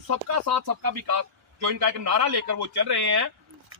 सबका साथ, सबका विकास, जो इनका एक नारा लेकर वो चल रहे हैं।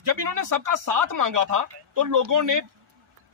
जब इन्होंने सबका साथ मांगा था तो लोगों ने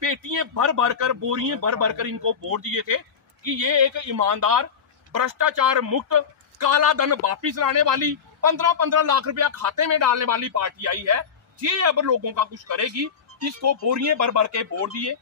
पेटियाँ भर भर कर, बोरियाँ भर भर कर इनको वोट दिए थे कि ये एक ईमानदार, भ्रष्टाचार मुक्त, काला धन वापिस लाने वाली पंद्रह पंद्रह लाख रुपया खाते में डालने वाली पार्टी आई है। ये अब लोगों का कुछ करेगी, इसको बोरियाँ भर भर के वोट दिए।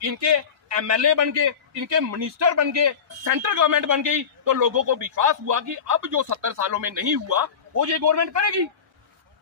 इनके एमएलए बन गए, इनके मिनिस्टर बन गए सेंट्रल गवर्नमेंट बन गई तो लोगों को विश्वास हुआ कि अब जो सत्तर सालों में नहीं हुआ, वो ये गवर्नमेंट करेगी।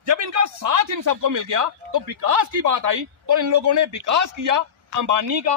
जब इनका साथ इन सबको मिल गया तो विकास की बात आई तो इन लोगों ने विकास किया अंबानी का,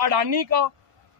अडानी का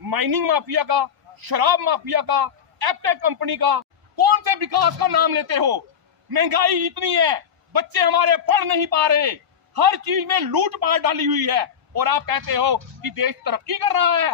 माइनिंग माफिया का, शराब माफिया का एपटेक कंपनी का। कौन से विकास का नाम लेते हो? महँगाई इतनी है, बच्चे हमारे पढ़ नहीं पा रहे। हर चीज़ में लूट पाट डाली हुई है। और आप कहते हो कि देश तरक्की कर रहा है।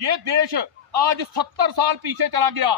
ये देश आज सत्तर साल पीछे चला गया।